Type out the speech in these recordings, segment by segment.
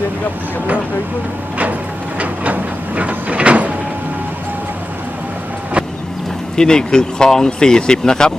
Bizim yapacağımlar duygun. Tini คือคลอง 40 นะครับ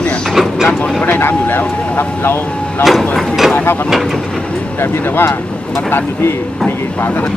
ำเนี่ยด้านบนก็ได้น้ำอยู่แล้วนะครับเราเราเปิดที่มาเท่ากันหมดแต่เพียงแต่ว่ามันตันอยู่ที่ปีฝาเท่านั้น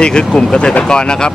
นี่คือกลุ่มเกษตรกรนะครับ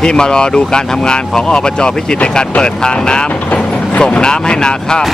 ที่มารอดูการทำงานของอบจพิจิตรในการเปิดทางน้ำส่งน้ำให้นาข้าว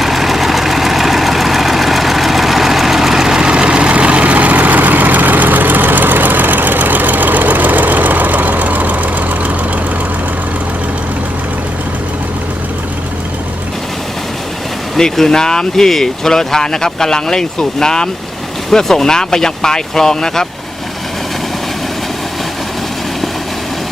นี่คือน้ำที่ชลประทานนะครับกำลังเร่งสูบน้ำเพื่อส่งน้ำไปยังปลายคลองนะครับ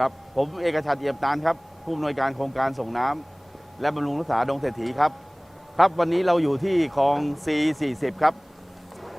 ครับผมเอกชัดเอี่ยมตานครับผู้อำนวยการโครงการส่งน้ำและบำรุงรักษาดงเศรษฐีครับครับวันนี้เราอยู่ที่คลอง C40 ครับ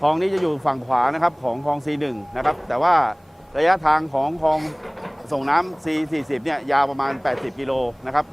คลองนี้จะอยู่ฝั่งขวานะครับของคลอง C1 นะครับแต่ว่าระยะทางของคลองส่งน้ำ C40 เนี่ยยาวประมาณ 80 กิโลนะครับ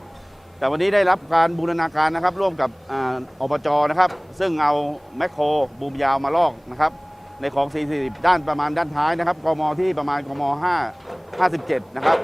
แต่วันนี้ได้รับการบูรณาการนะครับร่วมกับออบจนะครับซึ่งเอาแมคโครบูมยาวมาลอกนะครับในคลอง40 ด้านประมาณด้านท้ายนะครับกมที่ประมาณกม5 57 นะครับ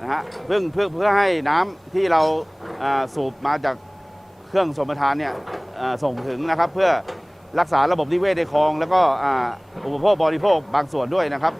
นะฮะเพื่อเพื่อเพื่อให้น้ำที่เราสูบมาจากเครื่องสมทานเนี่ยส่งถึงนะครับ เพื่อรักษาระบบนิเวศในคลอง แล้วก็อุปโภคบริโภคบางส่วนด้วยนะครับ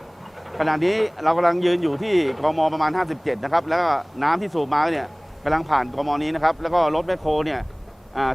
ขณะนี้เรากำลังยืนอยู่ที่กมประมาณ 57 นะครับ แล้วก็น้ำที่สูบมาเนี่ยกำลังผ่านกมนี้นะครับ แล้วก็รถแมคโครเนี่ย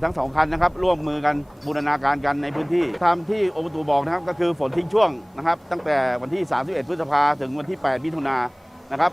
ทั้งสองคันนะครับร่วมมือกันบูรณาการกันในพื้นที่ตามที่อมตูบอกนะครับก็คือฝนทิ้งช่วงนะครับตั้งแต่วันที่ 31 พฤษภาถึงวันที่ 8 มิถุนายนนะครับ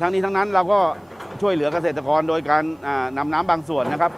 ทั้งนี้ทั้งนั้นเราก็ช่วยเหลือเกษตรกรโดยการอ่านำน้ำบางส่วนนะครับ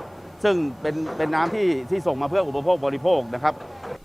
ซึ่งเป็นเป็นน้ำที่ที่ส่งมาเพื่ออุปโภคบริโภคนะครับ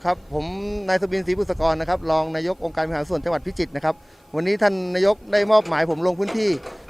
ครับผมนายสุบินศรีบุษกรนะครับรองนายกองค์การบริหารส่วนจังหวัดพิจิตรนะครับวันนี้ท่านนายกได้มอบหมายผมลงพื้นที่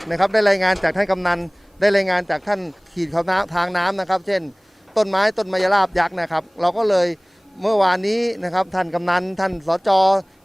นะครับได้รายงานจากท่านกำนันได้รายงานจากท่านขีดเขาน้ำทางน้ำนะครับ เช่น ต้นไม้ต้นมะยราบยักษ์นะครับ เราก็เลยเมื่อวานนี้นะครับท่านกำนันท่านสจ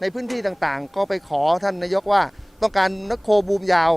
ในพื้นที่ต่างๆ ก็ไปขอท่านนายกว่าต้องการนักโคบูมยาว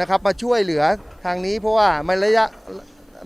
นะครับ มาช่วยเหลือทางนี้เพราะว่ามะระยะ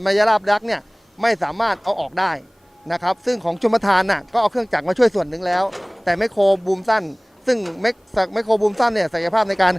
มะยราบยักษ์เนี่ยไม่สามารถเอาออกได้นะครับ ซึ่งของชมทานน่ะก็เอาเครื่องจักรมาช่วยส่วนหนึ่งแล้ว แต่ไมโครบูมสั้น ซึ่งไมโครบูมสั้นเนี่ยศักยภาพในการ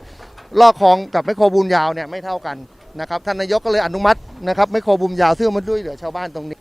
ลอกคลองกับไมโครบูมยาวเนี่ยไม่เท่ากันนะครับท่านนายกก็เลยอนุมัตินะครับไมโครบูมยาวซึ่งเอามาด้วยเหลือชาวบ้านตรงนี้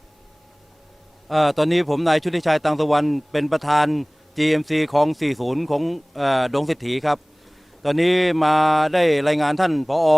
ตอนนี้ผมนายชุติชัยตังสวรรณเป็นประธาน GMC ของ 40 ของอดงเศรษฐีครับ ตอนนี้มาได้รายงานท่านผอ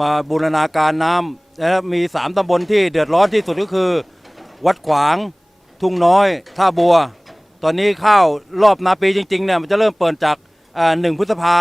มาบูรณาการน้ำและมี 3ตำบลที่เดือดร้อนที่สุดก็คือ วัดขวาง ทุ่งน้อย ท่าบัว ตอนนี้ข้าวรอบนาปีจริงๆเนี่ยมันจะเริ่มเปิดจากหนึ่งพฤษภา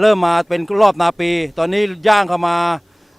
เริ่มมาเป็นรอบนาปี ตอนนี้ย่างเข้ามา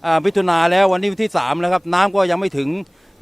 อ่ามิถุนาแล้ววันนี้วันที่ 3 แล้วครับ น้ำก็ยังไม่ถึง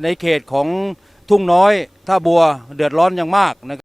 ในเขตของ ทุ่งน้อยท่าบัวเดือดร้อนอย่างมากนะครับ